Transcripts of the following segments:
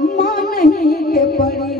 मान ही के। पड़ी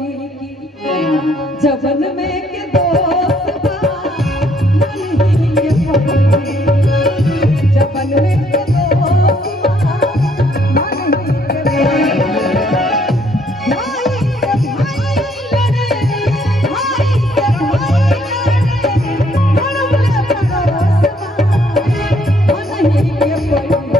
जबल में के दोस्त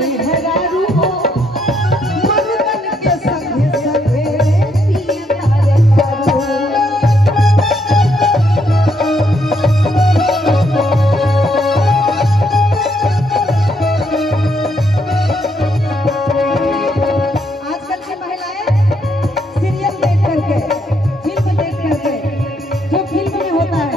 लहरा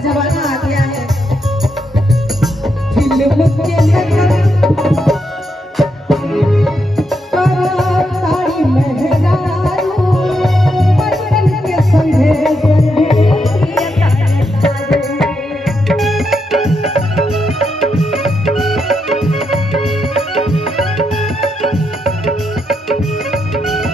जमाना आ गया है।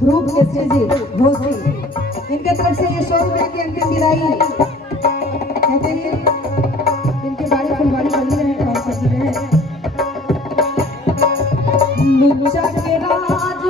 ध्रुव मिश्र जी भोसी इनके तरफ़ से ये शोर है की अंतिम विदाई कहते हैं, इनके बारे फुलवाड़ी बनी रहे और बनी रहे के राज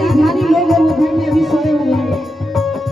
आधारी लोग हैं वो घर में अभी सोए हुए हैं।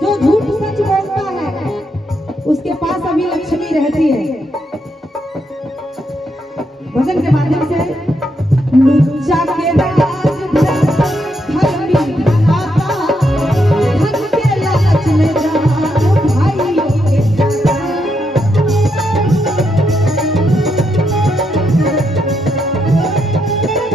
जो झूठ सच बोलता है, उसके पास अभी लक्ष्मी रहती है। भजन के माध्यम से लुच्चा के बाद